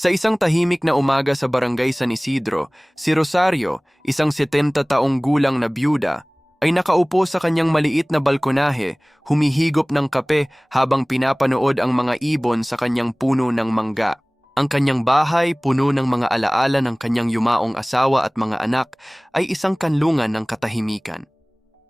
Sa isang tahimik na umaga sa barangay San Isidro, si Rosario, isang 70 taong gulang na byuda, ay nakaupo sa kanyang maliit na balkonahe, humihigop ng kape habang pinapanood ang mga ibon sa kanyang puno ng mangga. Ang kanyang bahay, puno ng mga alaala ng kanyang yumaong asawa at mga anak, ay isang kanlungan ng katahimikan.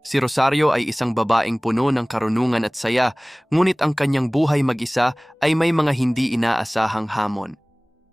Si Rosario ay isang babaeng puno ng karunungan at saya, ngunit ang kanyang buhay mag-isa ay may mga hindi inaasahang hamon.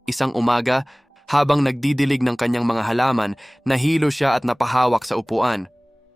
Isang umaga, habang nagdidilig ng kanyang mga halaman, nahilo siya at napahawak sa upuan.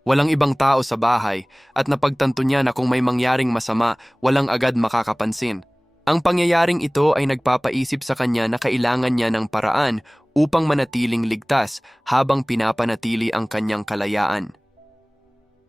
Walang ibang tao sa bahay at napagtanto niya na kung may mangyaring masama, walang agad makakapansin. Ang pangyayaring ito ay nagpapaisip sa kanya na kailangan niya ng paraan upang manatiling ligtas habang pinapanatili ang kanyang kalayaan.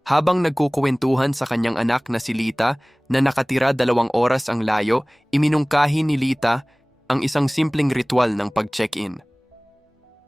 Habang nagkukuwentuhan sa kanyang anak na si Lita na nakatira dalawang oras ang layo, iminungkahi ni Lita ang isang simpleng ritual ng pag-check-in.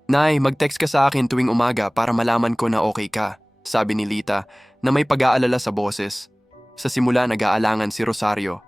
Nay, mag-text ka sa akin tuwing umaga para malaman ko na okay ka, sabi ni Lita na may pag-aalala sa boses. Sa simula nag-aalangan si Rosario.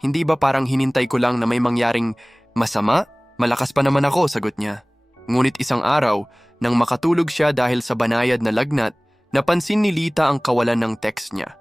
Hindi ba parang hinintay ko lang na may mangyaring masama? Malakas pa naman ako, sagot niya. Ngunit isang araw, nang makatulog siya dahil sa banayad na lagnat, napansin ni Lita ang kawalan ng text niya.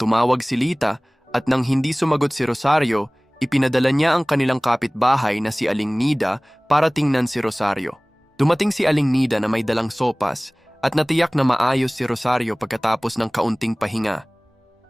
Tumawag si Lita at nang hindi sumagot si Rosario, ipinadala niya ang kanilang kapitbahay na si Aling Nida para tingnan si Rosario. Dumating si Aling Nida na may dalang sopas at natiyak na maayos si Rosario pagkatapos ng kaunting pahinga.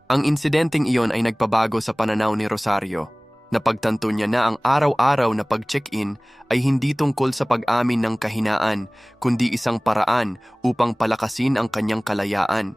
Ang insidenteng iyon ay nagpabago sa pananaw ni Rosario. Napagtanto niya na ang araw-araw na pag-check-in ay hindi tungkol sa pag-amin ng kahinaan, kundi isang paraan upang palakasin ang kanyang kalayaan.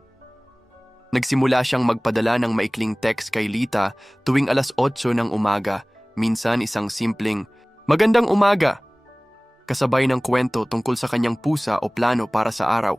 Nagsimula siyang magpadala ng maikling text kay Lita tuwing alas 8 ng umaga, minsan isang simpleng, Magandang umaga! Kasabay ng kwento tungkol sa kanyang pusa o plano para sa araw.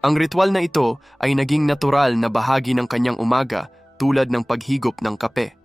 Ang ritual na ito ay naging natural na bahagi ng kanyang umaga tulad ng paghigop ng kape.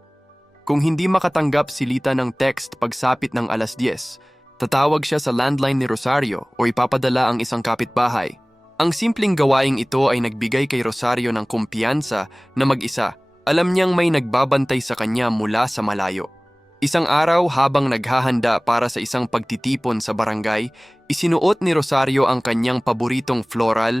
Kung hindi makatanggap si Lita ng text pagsapit ng alas 10, tatawag siya sa landline ni Rosario o ipapadala ang isang kapitbahay. Ang simpleng gawaing ito ay nagbigay kay Rosario ng kumpiyansa na mag-isa. Alam niyang may nagbabantay sa kanya mula sa malayo. Isang araw habang naghahanda para sa isang pagtitipon sa barangay, isinuot ni Rosario ang kanyang paboritong floral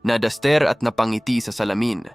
na daster at napangiti sa salamin.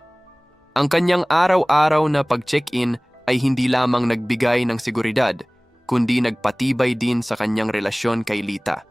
Ang kanyang araw-araw na pag-check-in ay hindi lamang nagbigay ng seguridad, kundi nagpatibay din sa kanyang relasyon kay Lita.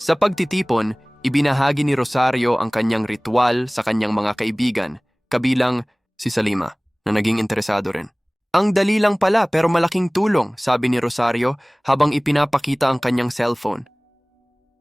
Sa pagtitipon, ibinahagi ni Rosario ang kanyang ritual sa kanyang mga kaibigan, kabilang si Salima, na naging interesado rin. Ang dali lang pala pero malaking tulong, sabi ni Rosario habang ipinapakita ang kanyang cellphone.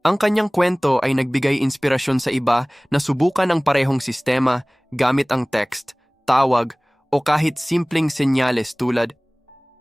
Ang kanyang kwento ay nagbigay inspirasyon sa iba na subukan ang parehong sistema gamit ang text, tawag o kahit simpleng senyales tulad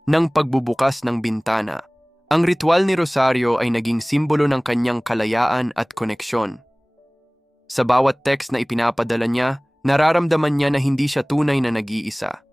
ng pagbubukas ng bintana. Ang ritual ni Rosario ay naging simbolo ng kanyang kalayaan at koneksyon. Sa bawat text na ipinapadala niya, nararamdaman niya na hindi siya tunay na nag-iisa.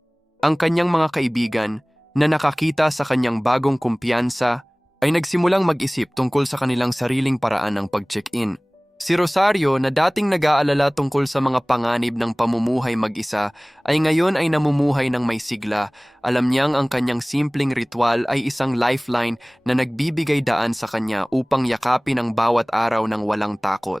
Ang kanyang mga kaibigan na nakakita sa kanyang bagong kumpiyansa ay nagsimulang mag-isip tungkol sa kanilang sariling paraan ng pag-check-in. Si Rosario na dating nag-aalala tungkol sa mga panganib ng pamumuhay mag-isa ay ngayon ay namumuhay ng may sigla. Alam niyang ang kanyang simpleng ritual ay isang lifeline na nagbibigay daan sa kanya upang yakapin ang bawat araw ng walang takot.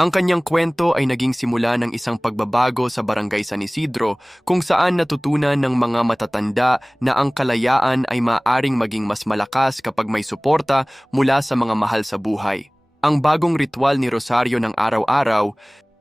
Ang kanyang kwento ay naging simula ng isang pagbabago sa barangay San Isidro kung saan natutunan ng mga matatanda na ang kalayaan ay maaring maging mas malakas kapag may suporta mula sa mga mahal sa buhay. Ang bagong ritual ni Rosario ng araw-araw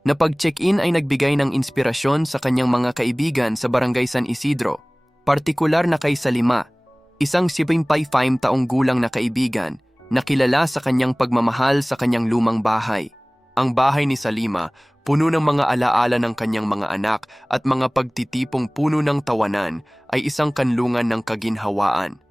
na pag-check-in ay nagbigay ng inspirasyon sa kanyang mga kaibigan sa barangay San Isidro, partikular na kay Salima, isang 75 taong gulang na kaibigan na kilala sa kanyang pagmamahal sa kanyang lumang bahay. Ang bahay ni Salima, puno ng mga alaala ng kanyang mga anak at mga pagtitipong puno ng tawanan, ay isang kanlungan ng kaginhawaan.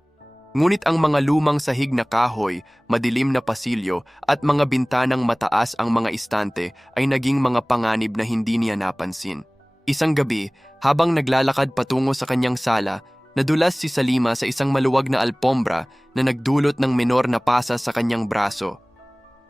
Ngunit ang mga lumang sahig na kahoy, madilim na pasilyo at mga bintanang mataas ang mga istante ay naging mga panganib na hindi niya napansin. Isang gabi, habang naglalakad patungo sa kanyang sala, nadulas si Salima sa isang maluwag na alpombra na nagdulot ng menor na pasa sa kanyang braso.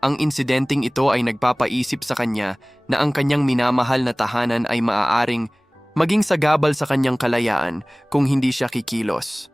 Ang insidenteng ito ay nagpapaisip sa kanya na ang kanyang minamahal na tahanan ay maaaring maging sagabal sa kanyang kalayaan kung hindi siya kikilos.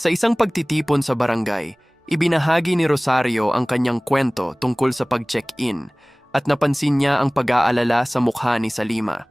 Sa isang pagtitipon sa barangay, ibinahagi ni Rosario ang kanyang kwento tungkol sa pag-check-in at napansin niya ang pag-aalala sa mukha ni Salima.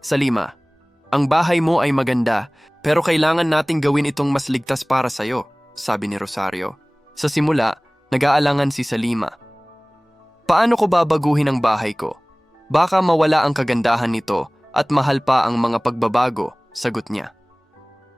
Salima, ang bahay mo ay maganda pero kailangan nating gawin itong mas ligtas para sa'yo, sabi ni Rosario. Sa simula, nag-aalangan si Salima. Paano ko babaguhin ang bahay ko? Baka mawala ang kagandahan nito at mahal pa ang mga pagbabago, sagot niya.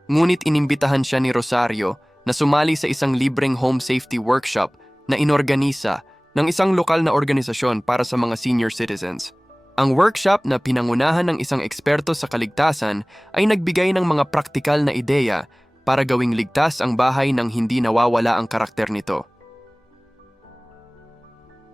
Ngunit inimbitahan siya ni Rosario na sumali sa isang libreng home safety workshop na inorganisa ng isang lokal na organisasyon para sa mga senior citizens. Ang workshop na pinangunahan ng isang eksperto sa kaligtasan ay nagbigay ng mga praktikal na ideya para gawing ligtas ang bahay nang hindi nawawala ang karakter nito.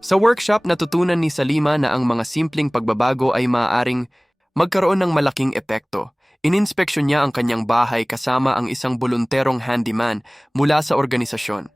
Sa workshop natutunan ni Salima na ang mga simpleng pagbabago ay maaaring magkaroon ng malaking epekto. Ininspeksyon niya ang kanyang bahay kasama ang isang volunterong handyman mula sa organisasyon.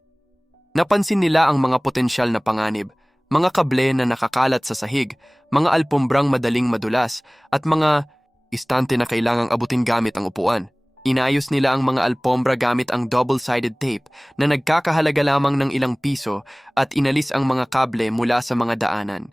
Napansin nila ang mga potensyal na panganib, mga kable na nakakalat sa sahig, mga alpombrang madaling madulas, at mga istante na kailangang abutin gamit ang upuan. Inayos nila ang mga alpombra gamit ang double-sided tape na nagkakahalaga lamang ng ilang piso at inalis ang mga kable mula sa mga daanan.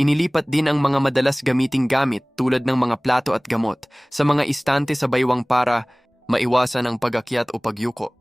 Inilipat din ang mga madalas gamiting gamit tulad ng mga plato at gamot sa mga istante sa baywang para maiwasan ang pagakyat o pagyuko.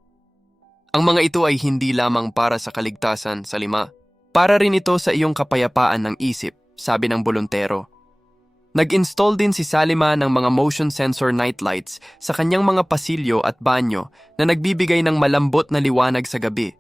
Ang mga ito ay hindi lamang para sa kaligtasan sa lima. Para rin ito sa iyong kapayapaan ng isip, sabi ng bolontero. Nag-install din si Salima ng mga motion sensor nightlights sa kanyang mga pasilyo at banyo na nagbibigay ng malambot na liwanag sa gabi.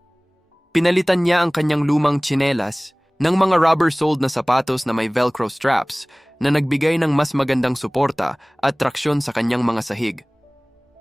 Pinalitan niya ang kanyang lumang tsinelas ng mga rubber-soled na sapatos na may velcro straps na nagbigay ng mas magandang suporta at traksyon sa kanyang mga sahig.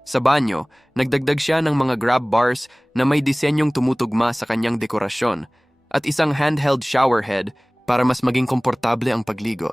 Sa banyo, nagdagdag siya ng mga grab bars na may disenyong tumutugma sa kanyang dekorasyon at isang handheld shower head para mas maging komportable ang pagligo.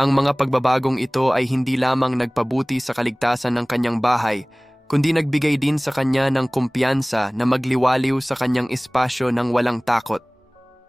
Ang mga pagbabagong ito ay hindi lamang nagpabuti sa kaligtasan ng kanyang bahay, kundi nagbigay din sa kanya ng kumpiyansa na magliwaliw sa kanyang espasyo ng walang takot.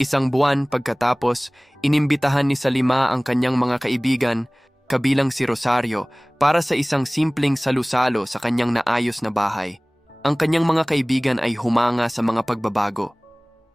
Isang buwan pagkatapos, inimbitahan ni Salima ang kanyang mga kaibigan, kabilang si Rosario, para sa isang simpleng salusalo sa kanyang naayos na bahay. Ang kanyang mga kaibigan ay humanga sa mga pagbabago.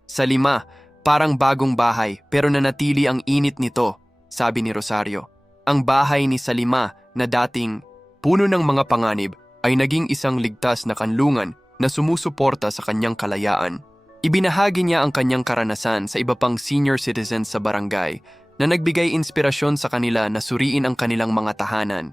Salima, parang bagong bahay pero nanatili ang init nito sabi ni Rosario. Ang bahay ni Salima na dating puno ng mga panganib ay naging isang ligtas na kanlungan na sumusuporta sa kanyang kalayaan. Ibinahagi niya ang kanyang karanasan sa iba pang senior citizens sa barangay na nagbigay inspirasyon sa kanila na suriin ang kanilang mga tahanan.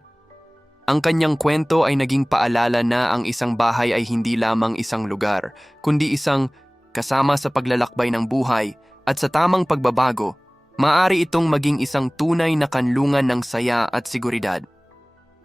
Ang kanyang kwento ay naging paalala na ang isang bahay ay hindi lamang isang lugar, kundi isang kasama sa paglalakbay ng buhay at sa tamang pagbabago Maari itong maging isang tunay na kanlungan ng saya at seguridad.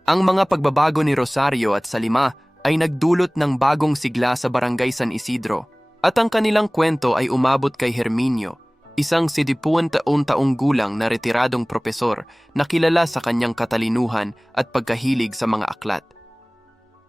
Ang mga pagbabago ni Rosario at Salima ay nagdulot ng bagong sigla sa barangay San Isidro at ang kanilang kwento ay umabot kay Herminio, isang sidipuan taon-taong gulang na retiradong propesor na kilala sa kanyang katalinuhan at pagkahilig sa mga aklat.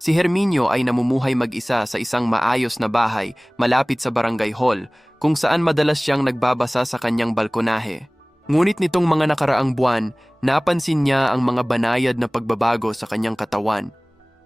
Si Herminio ay namumuhay mag-isa sa isang maayos na bahay malapit sa barangay hall kung saan madalas siyang nagbabasa sa kanyang balkonahe. Ngunit nitong mga nakaraang buwan, napansin niya ang mga banayad na pagbabago sa kanyang katawan.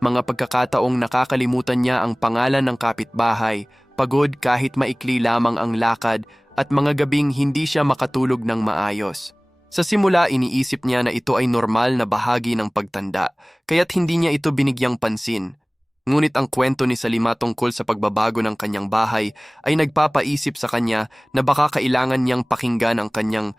Mga pagkakataong nakakalimutan niya ang pangalan ng kapitbahay, pagod kahit maikli lamang ang lakad at mga gabing hindi siya makatulog ng maayos. Sa simula iniisip niya na ito ay normal na bahagi ng pagtanda, kaya't hindi niya ito binigyang pansin. Ngunit ang kwento ni Salima tungkol sa pagbabago ng kanyang bahay ay nagpapaisip sa kanya na baka kailangan niyang pakinggan ang kanyang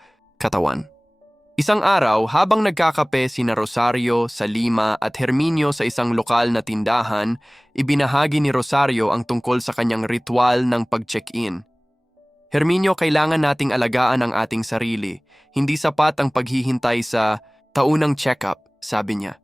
katawan. Isang araw, habang nagkakape sina Rosario, Salima at Herminio sa isang lokal na tindahan, ibinahagi ni Rosario ang tungkol sa kanyang ritual ng pag-check-in. Herminio, kailangan nating alagaan ang ating sarili. Hindi sapat ang paghihintay sa taunang check-up, sabi niya.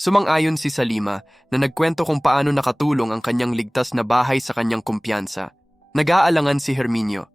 Sumang-ayon si Salima na nagkwento kung paano nakatulong ang kanyang ligtas na bahay sa kanyang kumpiyansa. Nag-aalangan si Herminio.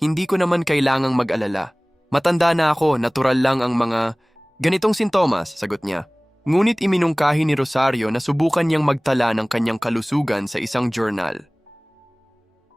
Hindi ko naman kailangang mag-alala. Matanda na ako, natural lang ang mga... Ganitong sintomas, sagot niya. Ngunit iminungkahi ni Rosario na subukan niyang magtala ng kanyang kalusugan sa isang journal.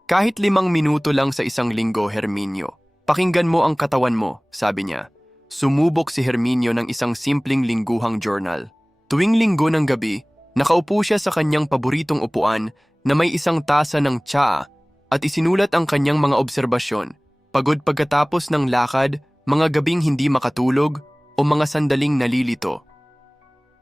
Kahit limang minuto lang sa isang linggo, Herminio. Pakinggan mo ang katawan mo, sabi niya. Sumubok si Herminio ng isang simpleng lingguhang journal. Tuwing linggo ng gabi, Nakaupo siya sa kanyang paboritong upuan na may isang tasa ng tsaa at isinulat ang kanyang mga obserbasyon. Pagod pagkatapos ng lakad, mga gabing hindi makatulog o mga sandaling nalilito.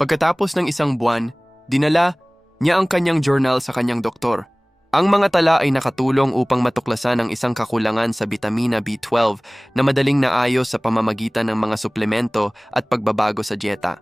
Pagkatapos ng isang buwan, dinala niya ang kanyang journal sa kanyang doktor. Ang mga tala ay nakatulong upang matuklasan ang isang kakulangan sa bitamina B12 na madaling naayos sa pamamagitan ng mga suplemento at pagbabago sa dieta.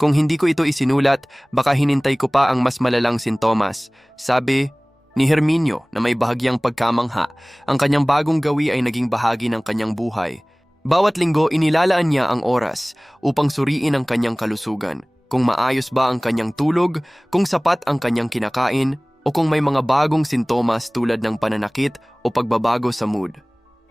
Kung hindi ko ito isinulat, baka hinintay ko pa ang mas malalang sintomas. Sabi ni Herminio na may bahagyang pagkamangha, ang kanyang bagong gawi ay naging bahagi ng kanyang buhay. Bawat linggo inilalaan niya ang oras upang suriin ang kanyang kalusugan, kung maayos ba ang kanyang tulog, kung sapat ang kanyang kinakain, o kung may mga bagong sintomas tulad ng pananakit o pagbabago sa mood.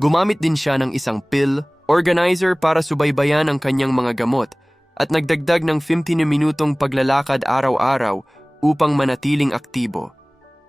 Gumamit din siya ng isang pill, organizer para subaybayan ang kanyang mga gamot at nagdagdag ng 15 minutong paglalakad araw-araw upang manatiling aktibo.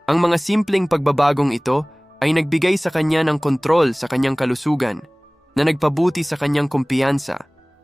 Ang mga simpleng pagbabagong ito ay nagbigay sa kanya ng kontrol sa kanyang kalusugan na nagpabuti sa kanyang kumpiyansa.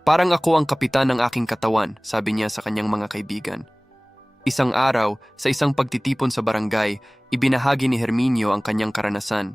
Parang ako ang kapitan ng aking katawan, sabi niya sa kanyang mga kaibigan. Isang araw, sa isang pagtitipon sa barangay, ibinahagi ni Herminio ang kanyang karanasan.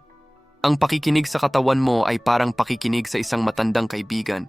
Ang pakikinig sa katawan mo ay parang pakikinig sa isang matandang kaibigan.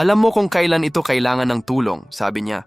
Alam mo kung kailan ito kailangan ng tulong, sabi niya.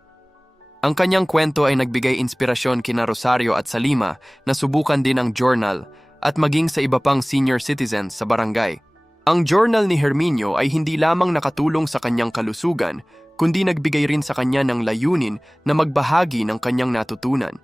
Ang kanyang kwento ay nagbigay inspirasyon kina Rosario at Salima na subukan din ang journal at maging sa iba pang senior citizens sa barangay. Ang journal ni Herminio ay hindi lamang nakatulong sa kanyang kalusugan, kundi nagbigay rin sa kanya ng layunin na magbahagi ng kanyang natutunan.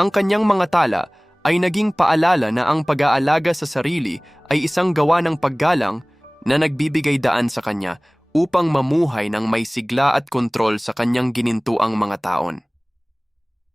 Ang kanyang mga tala ay naging paalala na ang pag-aalaga sa sarili ay isang gawa ng paggalang na nagbibigay daan sa kanya upang mamuhay ng may sigla at kontrol sa kanyang ginintuang mga taon.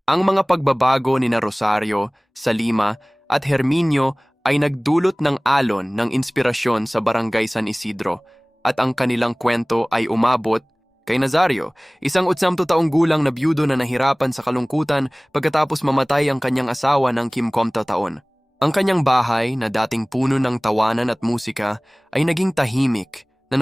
Ang mga pagbabago ni na Rosario, Salima at Herminio ay nagdulot ng alon ng inspirasyon sa barangay San Isidro at ang kanilang kwento ay umabot Kay Nazario, isang 80 taong gulang na byudo na nahirapan sa kalungkutan pagkatapos mamatay ang kanyang asawa ng kimkomta taon. Ang kanyang bahay na dating puno ng tawanan at musika ay naging tahimik na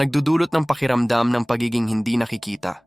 nagdudulot ng pakiramdam ng pagiging hindi nakikita.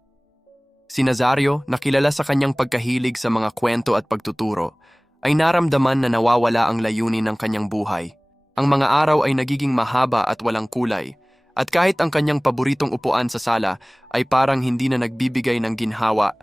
Si Nazario, nakilala sa kanyang pagkahilig sa mga kwento at pagtuturo, ay naramdaman na nawawala ang layunin ng kanyang buhay. Ang mga araw ay nagiging mahaba at walang kulay, at kahit ang kanyang paboritong upuan sa sala ay parang hindi na nagbibigay ng ginhawa.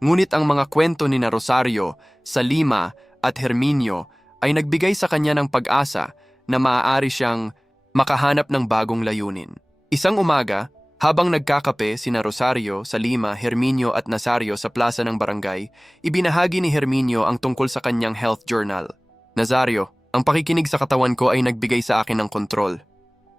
Ngunit ang mga kwento ni na Rosario, Salima at Herminio ay nagbigay sa kanya ng pag-asa na maaari siyang makahanap ng bagong layunin. Isang umaga, habang nagkakape sina Rosario, Salima, Herminio at Nazario sa plaza ng barangay, ibinahagi ni Herminio ang tungkol sa kanyang health journal. Nazario, ang pakikinig sa katawan ko ay nagbigay sa akin ng kontrol.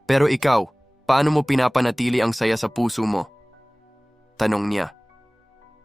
Pero ikaw, paano mo pinapanatili ang saya sa puso mo? Tanong niya.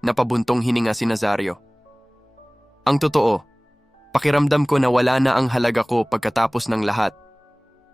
Napabuntong hininga si Nazario. Ang totoo, pakiramdam ko na wala na ang halaga ko pagkatapos ng lahat.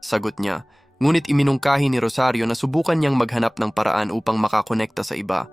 Sagot niya, ngunit iminungkahi ni Rosario na subukan niyang maghanap ng paraan upang makakonekta sa iba.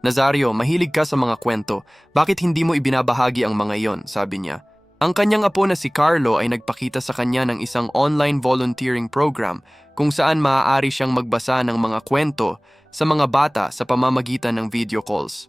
Nazario, mahilig ka sa mga kwento. Bakit hindi mo ibinabahagi ang mga iyon? Sabi niya. Ang kanyang apo na si Carlo ay nagpakita sa kanya ng isang online volunteering program kung saan maaari siyang magbasa ng mga kwento sa mga bata sa pamamagitan ng video calls.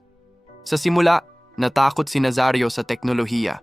Sa simula, natakot si Nazario sa teknolohiya.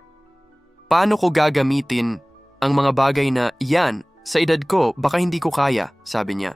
Paano ko gagamitin ang mga bagay na yan sa edad ko baka hindi ko kaya, sabi niya.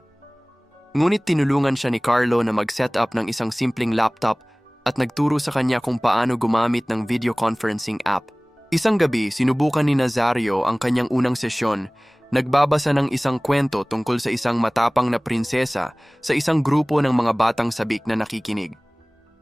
Ngunit tinulungan siya ni Carlo na mag-set up ng isang simpleng laptop at nagturo sa kanya kung paano gumamit ng video conferencing app. Isang gabi, sinubukan ni Nazario ang kanyang unang sesyon. Nagbabasa ng isang kwento tungkol sa isang matapang na prinsesa sa isang grupo ng mga batang sabik na nakikinig.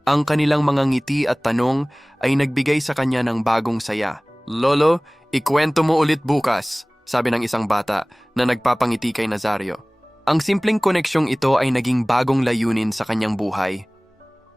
Ang kanilang mga ngiti at tanong ay nagbigay sa kanya ng bagong saya. Lolo, ikwento mo ulit bukas, sabi ng isang bata na nagpapangiti kay Nazario. Ang simpleng koneksyong ito ay naging bagong layunin sa kanyang buhay.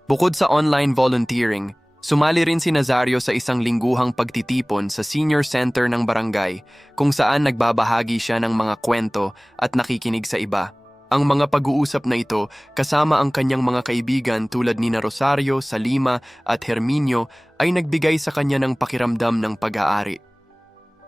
Bukod sa online volunteering, Sumali rin si Nazario sa isang lingguhang pagtitipon sa senior center ng barangay kung saan nagbabahagi siya ng mga kwento at nakikinig sa iba. Ang mga pag-uusap na ito kasama ang kanyang mga kaibigan tulad ni na Rosario, Salima at Herminio ay nagbigay sa kanya ng pakiramdam ng pag-aari.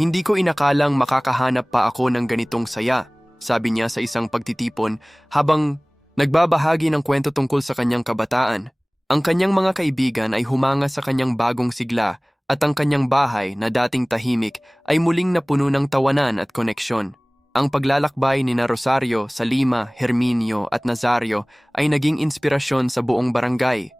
Hindi ko inakalang makakahanap pa ako ng ganitong saya, sabi niya sa isang pagtitipon habang nagbabahagi ng kwento tungkol sa kanyang kabataan. Ang kanyang mga kaibigan ay humanga sa kanyang bagong sigla at ang kanyang bahay na dating tahimik ay muling napuno ng tawanan at koneksyon. Ang paglalakbay ni na Rosario, Salima, Herminio at Nazario ay naging inspirasyon sa buong barangay.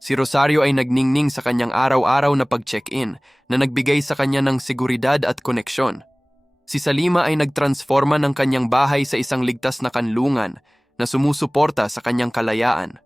Si Rosario ay nagningning sa kanyang araw-araw na pag-check-in na nagbigay sa kanya ng seguridad at koneksyon. Si Salima ay nagtransforma ng kanyang bahay sa isang ligtas na kanlungan na sumusuporta sa kanyang kalayaan.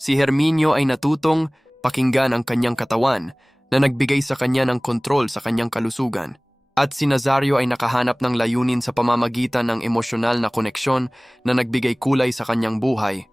Si Herminio ay natutong pakinggan ang kanyang katawan na nagbigay sa kanya ng kontrol sa kanyang kalusugan. At si Nazario ay nakahanap ng layunin sa pamamagitan ng emosyonal na koneksyon na nagbigay kulay sa kanyang buhay.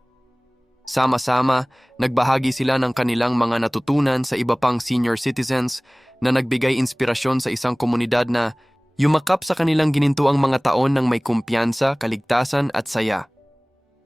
Sama-sama, nagbahagi sila ng kanilang mga natutunan sa iba pang senior citizens na nagbigay inspirasyon sa isang komunidad na yumakap sa kanilang ginintuang mga taon ng may kumpiyansa, kaligtasan at saya.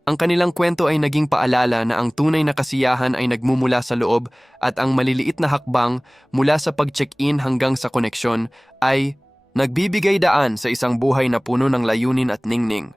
Ang kanilang kwento ay naging paalala na ang tunay na kasiyahan ay nagmumula sa loob at ang maliliit na hakbang mula sa pag-check-in hanggang sa koneksyon ay nagbibigay daan sa isang buhay na puno ng layunin at ningning.